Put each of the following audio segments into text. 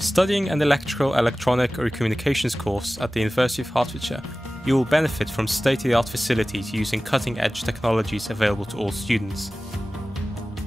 Studying an electrical, electronic, or communications course at the University of Hertfordshire, you will benefit from state of the art facilities using cutting edge technologies available to all students.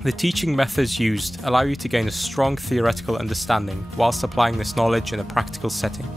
The teaching methods used allow you to gain a strong theoretical understanding whilst applying this knowledge in a practical setting.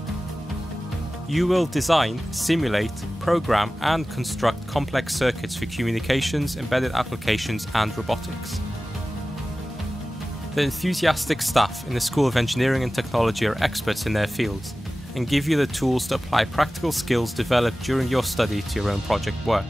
You will design, simulate, program, and construct complex circuits for communications, embedded applications, and robotics. The enthusiastic staff in the School of Engineering and Technology are experts in their fields and give you the tools to apply practical skills developed during your study to your own project work.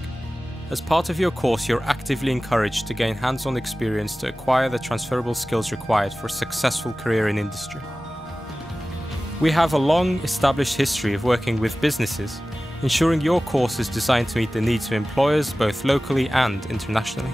As part of your course, you're actively encouraged to gain hands on experience to acquire the transferable skills required for a successful career in industry. We have a long established history of working with businesses, ensuring your course is designed to meet the needs of employers both locally and internationally.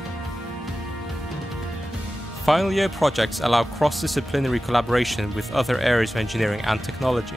Final year projects allow cross disciplinary collaboration with other areas of engineering and technology.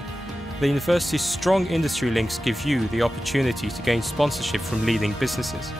The university's strong industry links give you the opportunity to gain sponsorship from leading businesses.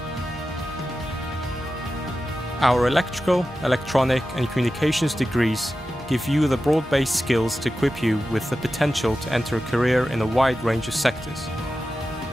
Our electrical, electronic, and communications degrees give you the broad based skills to equip you with the potential to enter a career in a wide range of sectors.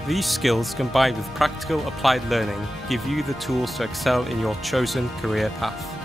These skills, combined with practical applied learning, give you the tools to excel in your chosen career path.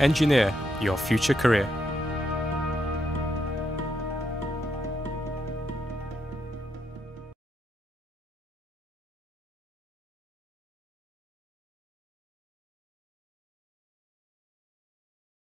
Engineer your future career.